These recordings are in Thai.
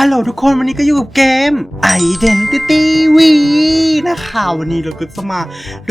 ฮัลโหลทุกคนวันนี้ก็อยู่กับเกม Identity V นะคะวันนี้เราก็จะมา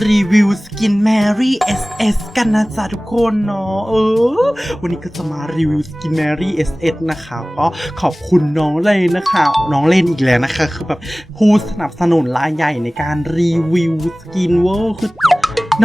รีวิวสกิน Mary SS กันนะจ๊ะทุกคนเนาะเออ วันนี้ก็จะมารีวิวสกิน Mary SS นะคะก็ขอบคุณน้องเลยนะคะ น้องเล่นอีกแล้วนะคะ คือแบบผู้สนับสนุนรายใหญ่ในการรีวิวสกินเวอร์คือ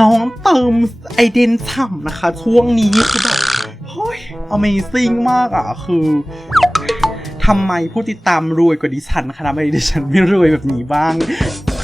น้องเติมไอเดนฉ่ำนะคะ ช่วงนี้คือแบบเฮ้ย Amazing มากอะ คือ ทำไมผู้ติดตามรวยกว่าดิฉันคะทำไมดิฉันไม่รวยแบบนี้บ้าง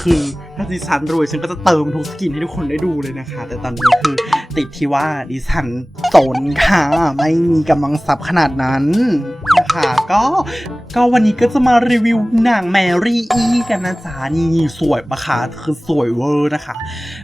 คือถ้าดิฉันรวยฉันก็จะเติมทุกสกินให้ทุกคนได้ดูเลยนะคะ แต่ตอนนี้คือติดที่ว่าดิฉันสนค่ะไม่มีกำลังทรัพย์ขนาดนั้น นะคะ ก็ก็วันนี้ก็จะมารีวิวนางแมรี่อีกันนะจ๊ะนี่สวยปะคะคือสวยเวอร์นะคะ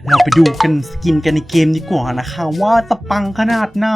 เราไปดูกันสกินกันในเกมดีกว่านะคะ ว่าจะปังขนาดไหน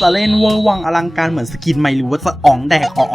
จะเล่นเวอร์วังอลังการเหมือนสกินไหมหรือว่าจะอ่องแดกอ่อ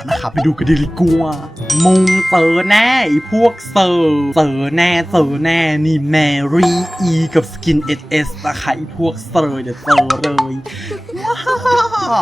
ๆนะคะ ไปดูกันดีกว่ามุงเจอแน่พวกเซอร์เจอแน่เจอแน่นี่แมรี่อีกับสกิน SS นะคะไอพวกเซอร์เดี๋ยวเจอเลยว้า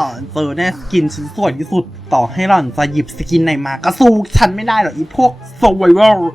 วเจอแน่สกินฉันสวยที่สุดต่อให้หล่อนจะหยิบสกินไหนมา ก็สู้ฉันไม่ได้หรอกอีพวกโซเวอร์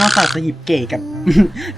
นอกจากจะหยิบเก๋กับ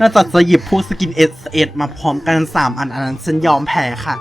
นอกจากจะหยิบพวกสกิน S S มาพร้อมกันสามอันอันนั้นฉันยอมแพ้ค่ะ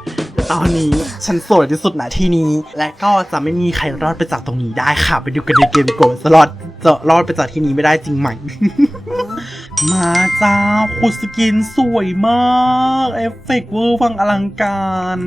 ตอนนี้ ฉันสวยที่สุดนะที่นี้ และก็จะไม่มีใครรอดไปจากตรงนี้ได้ค่ะ ไปดูกันในเกมดีกว่อนจะรอดจะรอดไปจากที่นี้ไม่ได้จริงไหม มาจ้าคุณสกินสวยมาก เอฟเฟกต์เวอร์ฟังอลังการ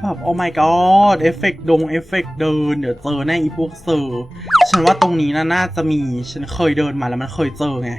แบบโอ้ my god เอฟเฟกต์ดงเอฟเฟกต์เดิน เดี๋ยวเจอแน่อีพวกเซอร์ฉันว่าตรงนี้นะน่าจะมี ฉันเคยเดินมาแล้วมันเคยเจอไง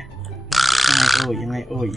ยังไงเอ่ยยังไงเอ่ย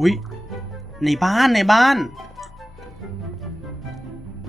อุ้ยในบ้านในบ้าน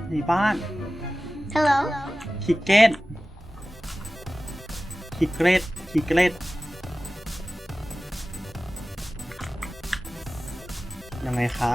ในบ้าน Hello. คิกเกตคิกเกตคิกเกตยังไงคะ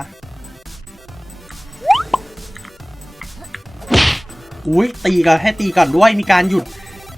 อุ้ยตีก่อนให้ตีก่อนด้วย มีการหยุด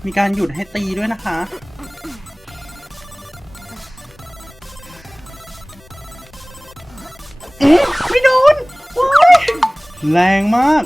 มีการหยุดให้ตีด้วยนะคะ เอ๊ะไม่โดนว้ายแรงมาก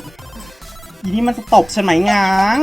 อีนี่มันจะตบฉันไหมงาง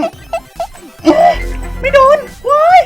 เอ๊ะไม่โดนว้าย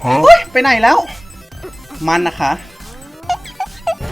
เฮ้ยไปไหนแล้ว มันนะคะ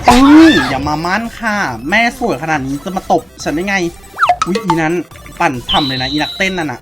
ปึ้งอย่ามามั่นค่ะ แม่สวยขนาดนี้จะมาตบฉันได้ไง อุ๊ยอีนั้นปั่นทำเลยนะ อีนักเต้นนั่นอะ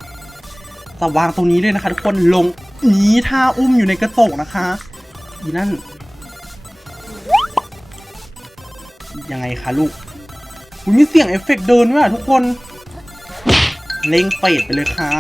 จะวางตรงนี้เลยนะคะ ทุกคนลงนี้ท่าอุ้มอยู่ในกระจกนะคะ อีนั่นยังไงคะลูก อุ๊ยมีเสียงเอฟเฟกต์เดินวยอะทุกคน เล่งเฟดไปเลยค่ะ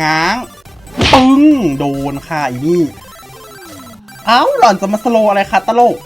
ง้าง ปึ้ง โดนค่ะอีนี่ เอ้า หล่อนจะมาสโลอะไรคะตลก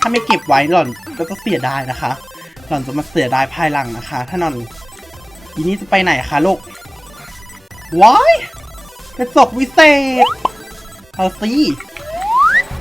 ถ้าไม่เก็บไว้หล่อนก็จะเสียดายนะคะ หล่อนจะมาเสียดายภายหลังนะคะ ถ้าหล่อนอีนี่จะไปไหนคะลูกว้ายกระจกวิเศษ เอาสิ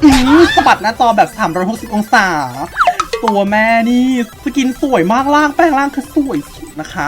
อืมสะบัดหน้าจอแบบ 360 องศา ตัวแม่นี่สกินสวยมากล่างแปลงร่างคือสวยสุดนะคะ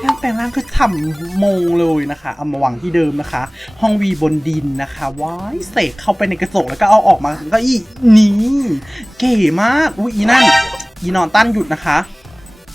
แปลงแปลงร่างคือฉ่ำโมงเลยนะคะ เอามาวางที่เดิมนะคะ ห้องวีบนดินนะคะว้ายเสกเข้าไปในกระจกแล้วก็เอาออกมาก็อีนี่เก๋มาก อุ้ยอีนั่น อีนอนตั้นหยุดนะคะ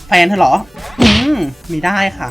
แฟนเธอเหรอ อืมไม่ได้ค่ะ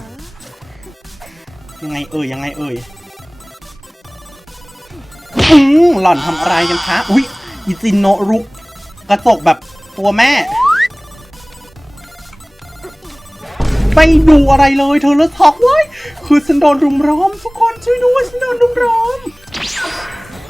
ยังไงเอ่ยยังไงเอ่ย อืมหล่อนทำอะไรกันคะ อุ๊ยอิจินโนรุกกระจกแบบตัวแม่ ไม่ดูอะไรเลยเธอเลิกท็อกไว้ย คือฉันโดนรุมล้อม ทุกคนช่วยด้วยฉันโดนรุมล้อม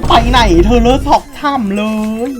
ไปไหนเธอเลิกท็อกทำเลย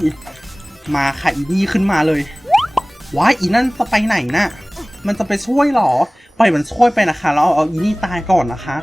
มาค่ะอีนี่ขึ้นมาเลยว้ายอีนั่นจะไปไหนน่ะมันจะไปช่วยหรอ ไปมันช่วยไปนะคะ แล้วเอาอีนี่ตายก่อนนะคะ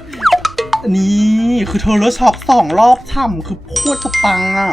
นี่คือเธอเลอช็อกสองรอบช่ำคือโคตรจะปังอะ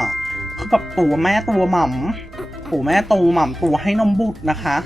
คือแบบตัวแม่ตัวหม่ำตัวแม่ตัวหม่ำตัวให้นมบุตรนะคะ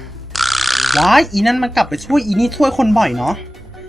ว้ายอีนั่นมันกลับไปช่วยอีนี่ช่วยคนบ่อยเนาะ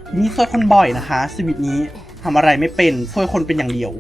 อีนี่ช่วยคนบ่อยนะคะชีวิตนี้ทำอะไรไม่เป็นช่วยคนเป็นอย่างเดียว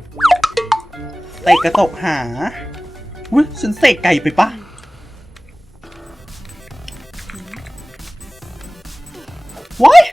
เตะกระจกหาอุ้ยฉันเสกไก่ไปปะว้าย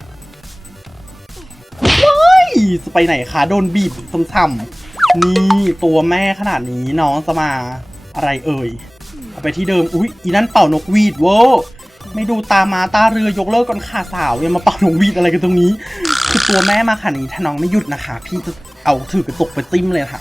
จะไปไหนคะโดนบีบซ้ำๆนี่ตัวแม่ขนาดนี้น้องจะมาอะไรเอ่ยเอาไปที่เดิมอุ๊ยอีนั่นเป่านกวีดเวอร์ไม่ดูตามาตาเรือยกเลิกก่อนค่ะสาวอย่ามาเป่านงวีดอะไรกันตรงนี้ คือตัวแม่มาค่ะนี้ถ้าน้องไม่หยุดนะคะ พี่จะเอาถือกระตกไปติ้มเลยค่ะ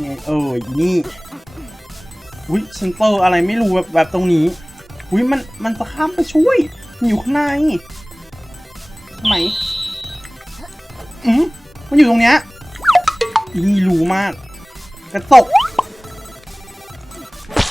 ไงเอออีนี่อุ้ยฉันเจออะไรไม่รู้แบบแบบตรงนี้อุ้ยมันมันจะข้ามไปช่วยมันอยู่ข้างในทำไม อืมมันอยู่ตรงเนี้ยอีนี่รู้มาก กระจก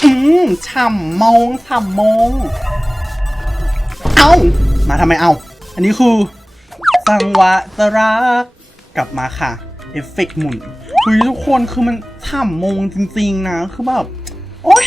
อืมฉ่ำมองฉ่ำมอง เอามาทำไมเอา อันนี้คือสังวะตรักกลับมาค่ะ เอฟเฟกต์หมุนเฮ้ยทุกคนคือมันฉ่ำมงจริงๆนะ คือแบบ โอ๊ย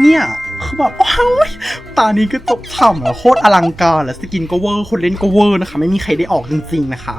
เนี่ยคือแบบโอ้ยตานี้ก็ตกฉ่ำอะโคตรอลังการและสกินก็เวอร์ คนเล่นก็เวอร์นะคะ ไม่มีใครได้ออกจริงๆนะคะ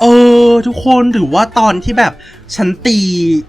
เออ ทุกคนหรือว่าตอนที่แบบฉันตี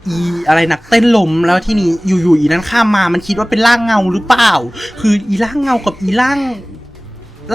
อีอะไรนักเต้นลมแล้วที่นี่อยู่ๆอีนั้นข้ามมามันคิดว่าเป็นร่างเงาหรือเปล่า คืออีร่างเงากับอีร่าง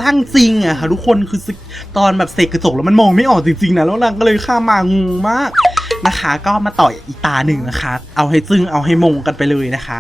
ร่างจริงอะค่ะทุกคนคือสึกตอนแบบเสกกระจกแล้วมันมองไม่ออกจริงๆนะแล้วนางก็เลยข้ามมางงมากนะคะ ก็มาต่อยอีตาหนึ่งนะคะ เอาให้จึ้งเอาให้มงกันไปเลยนะคะ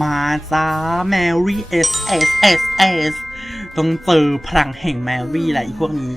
มาจ้าแมรี่ S S S S ต้องเจอพลังแห่งแมรี่แหละอีพวกนี้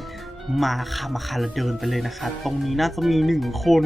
มาค่ะมาค่ะเราเดินไปเลยนะคะ ตรงนี้น่าจะมีหนึ่งคน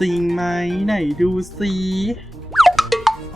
จริงไหมไหนดูสิ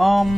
อืม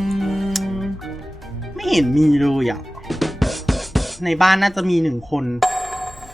ไม่เห็นมีเลยอะในบ้านน่าจะมีหนึ่งคน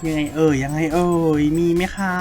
ยังไงเอ่ยยังไงเอ่ยมีไหมคะ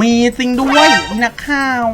มีจริงด้วยอีนักข่าว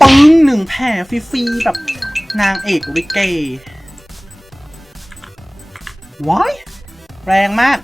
ปึ้งหนึ่งแผ่ฟรีๆแบบนางเอกลิเกว้ายแรงมาก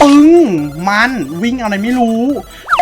ปึ้ง มันวิ่งอะไรไม่รู้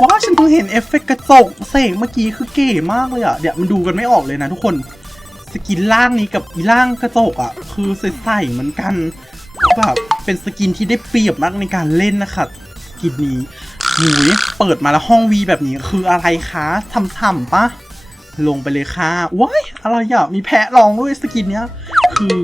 ว้าฉันเพิ่งเห็นเอฟเฟกต์กระจกเสกเมื่อกี้คือเก๋มากเลยอะเดี๋ยวมันดูกันไม่ออกเลยนะทุกคน สกินล่างนี้กับอีล่างกระจกอะคือใสๆเหมือนกันแบบเป็นสกินที่ได้เปรียบมากในการเล่นนะคะสกินนี้หูยเปิดมาแล้วห้องวีแบบนี้คืออะไรคะทำๆปะลงไปเลยค่ะว้ายอะไรอะมีแพะรองด้วยสกินเนี้ย คือ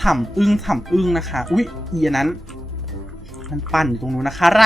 ฉ่ำอึ้งฉ่ำอึ้งนะคะ อุ๊ยอีอันนั้น มันปั่นอยู่ตรงนู้นนะคะ ไร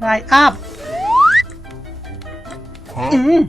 ไรอัพ Huh? อืม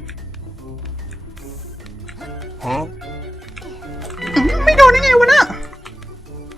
Huh? อืมไม่โดนได้ไงวะน่ะ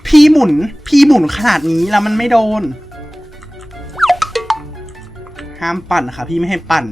พีหมุน พีหมุนขนาดนี้แล้วมันไม่โดน ห้ามปั่นนะคะพี่ไม่ให้ปั่น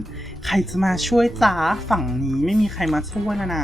ใครจะมาช่วยจ้าฝั่งนี้ไม่มีใครมาช่วยนะนะ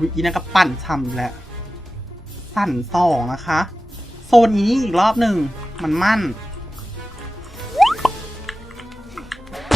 วิอีนั่นก็ปั่นช่ำอีกแล้ว สั่นสองนะคะโซนนี้อีกรอบหนึ่ง มันมั่น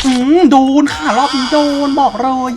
อืมโดนค่ะ รอบนี้โดนบอกเลย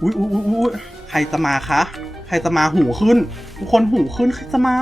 อุ้ยอุ้ยอุ้ยใครจะมาคะ ใครจะมาหูขึ้น ทุกคนหูขึ้นใครจะมา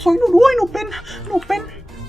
ช่วยหนูด้วยหนูเป็น หนูเป็น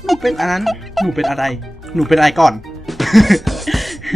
หนูเป็นอันนั้น หนูเป็นอะไร หนูเป็นอะไรก่อน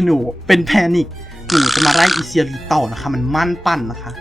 หนูเป็นแพนิคหนูจะมาไล่อีเซียรีต่อนะคะ มันมั่นปั่นนะคะ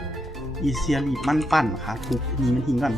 อีเซียรีมั่นปั่นนะคะทุกนี้มันทิ้งก่อน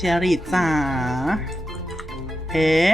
เชียรีจ๋าเอ๊ะ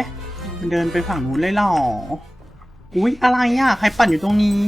มันเดินไปฝั่งนู้นเลยหรอ อุ๊ย อะไรอะ ใครปั่นอยู่ตรงนี้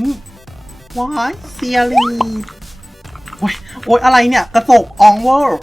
ว้ายเซียรีโอ้ยโอ้ยอะไรเนี่ย กระจกอองเวอร์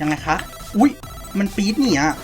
ยังไงคะ อุ๊ย มันปี๊ดหนีอะ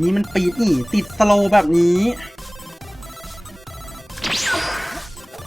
นี้มันปี๊ดหนีติดสโลแบบนี้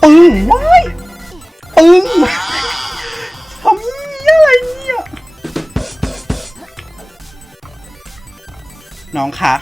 ปึ้งว้ายปึ้งทำนี้อะไรเนี่ย น้องคะ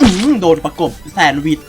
อืมโดนประกบแซนด์วิช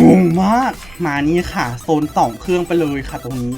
งงมาก มานี่ค่ะ โซนสองเครื่องไปเลยค่ะตรงนี้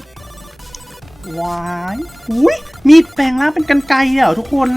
ว้ายอุ้ยมีดแปลงร่างเป็นกันไกรอะทุกคน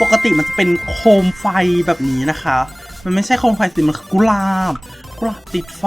ปกติมันจะเป็นโคมไฟแบบนี้นะคะ มันไม่ใช่โคมไฟสิมันคือกุหลาบกุหลาบติดไฟ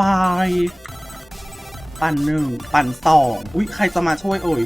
ปั่นหนึ่งปั่นสองอุ้ยใครจะมาช่วยเอ่ย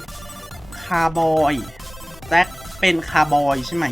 คาร์บอยแจ็คเป็นคาร์บอยใช่ไหม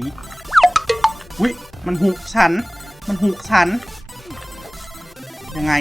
อุ้ยมันหุกฉัน มันหุกฉัน ยังไง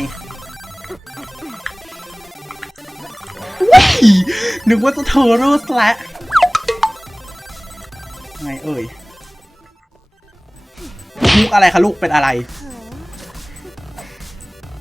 ว้ยนึกว่าจะเทอร์เรอร์สละยังไงเอ่ย มุกอะไรคะลูกเป็นอะไร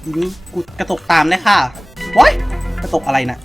ทีนี้กูกระตกตามเลยค่ะว้ายกระตกอะไรนะ่ะ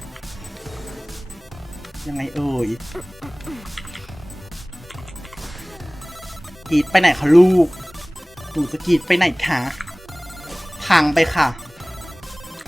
ยังไงเอ่ยกรีดไปไหนคะลูกหนูจะกรีดไปไหนคะพังไปค่ะ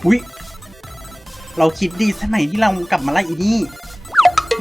อุ๊ยเราคิดดีใช่ไหมที่เรากลับมาไล่อีนี่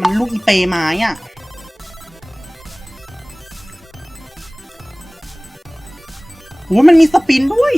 มันลูกอีเปไม้อะ อ้มันมีสปินด้วย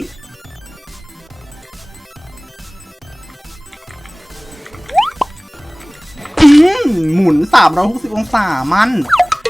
อืมหมุน 360 องศา มัน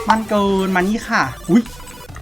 มันเกินมานี่ค่ะ อุ๊ย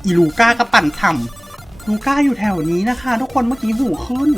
อีลูก้ากระปั่นฉ่ำลูก้าอยู่แถวนี้นะคะ ทุกคนเมื่อกี้หูขึ้น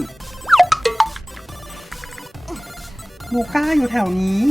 ลูก้าอยู่แถวนี้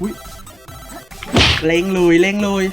อุ๊ยเล็งเลยเล็งเลย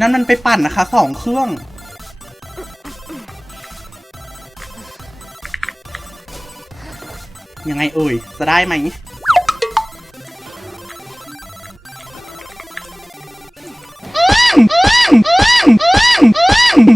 นั้นมันไปปั่นนะคะสองเครื่อง ยังไงเอ่ย จะได้ไหม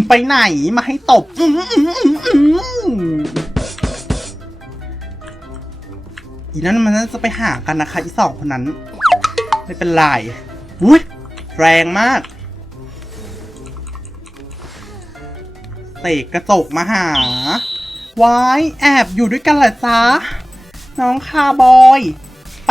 ไปไหนมาให้ตบ อีนั้นมันน่าจะไปหากันนะคะ อีสองคนนั้น ไม่เป็นไรอุ้ยแรงมากเตกกระจกมาหา วาย แอบอยู่ด้วยกันเหรอจ๊ะ น้องคาบอย ไป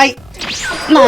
ไหน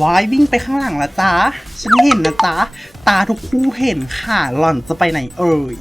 วายวิ่งไปข้างหลังละจ๊ะฉันเห็นนะจ๊ะตาทุกคู่เห็นค่ะหล่อนจะไปไหนเอ่ย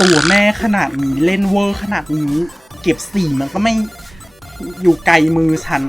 ตัวแม่ขนาดนี้เล่นเวอร์ขนาดนี้ เก็บสีมันก็ไม่อยู่ไกลมือฉัน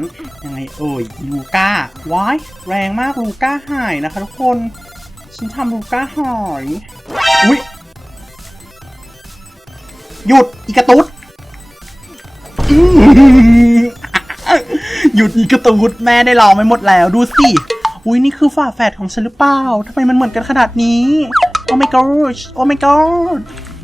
ยังไงเอ่ยลูก้าวายแรงมากลูก้าหายนะคะทุกคน ฉันทำลูก้าหายอุ๊ยหยุดอีกระตุ๊ด หยุดอีกระตูดแม่ได้รอไม่หมดแล้วดูสิ อุ้ยนี่คือฝาแฝดของฉันหรือเปล่าทำไมมันเหมือนกันขนาดนี้ โอ้ my god โอ้ my god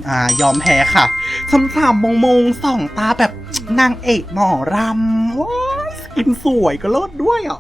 อ่ายอมแพ้ค่ะสำสามมงมงสองตาแบบนางเอกหมอรำว้ายสกินสวยก็เลิศด้วยอะ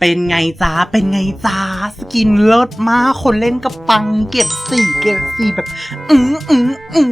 เป็นไงจ้าเป็นไงจ้าสกินเลิศมากคนเล่นก็ปังเก็บสีเก็บสีแบบ อืมอืมอื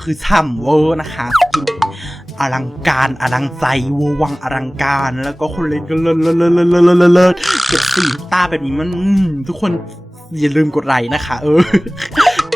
คือช่ำเวอร์นะคะกินอลังการอลังใจเวอร์วังอลังการ แล้วก็คนเล่นก็เลิศเลิศเลิศเลิศเลิศเก็บสีตาแบบนี้มันทุกคนอย่าลืมกดไลค์นะคะ เออ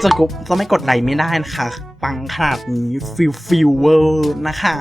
จะกดจะไม่กดไลค์ไม่ได้นะคะ ปังขนาดนี้ฟิลฟิลเวอร์นะคะ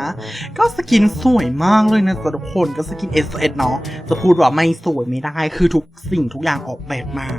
ก็สกินสวยมากเลยนะทุกคนก็สกิน S S เนาะจะพูดว่าไม่สวยไม่ได้ คือทุกสิ่งทุกอย่างออกแบบมา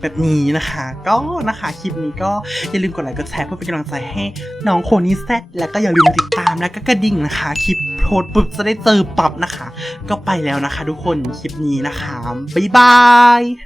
แบบนี้นะคะ ก็นะคะคลิปนี้ก็อย่าลืมกดไลค์กดแชร์เพื่อเป็นกำลังใจให้น้องโคนี่แซดแล้วก็อย่าลืมติดตามแล้วก็กระดิ่งนะคะ คลิปโพสปุ๊บจะได้เจอปรับนะคะ ก็ไปแล้วนะคะ ทุกคนคลิปนี้นะคะบ๊ายบาย